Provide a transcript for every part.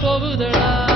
说不得啦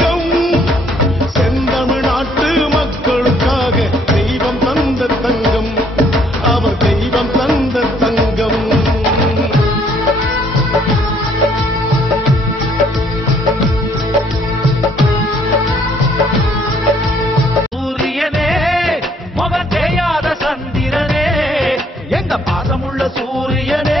உள்ள சூரியனே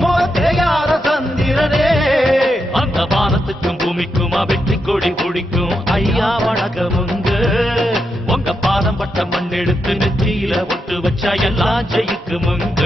முகம் சந்திரனே. அந்த வானத்துக்கும் பூமிக்கும் வெற்றி கொடி குடிக்கும். ஐயா வணக்கமுங்க உங்க பாதம் பட்ட மண் எடுத்து நெற்றியில ஒட்டு வச்சா எல்லாம் ஜெயிக்குமுங்க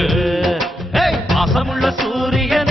ஏய், பாசமுள்ள சூரியன்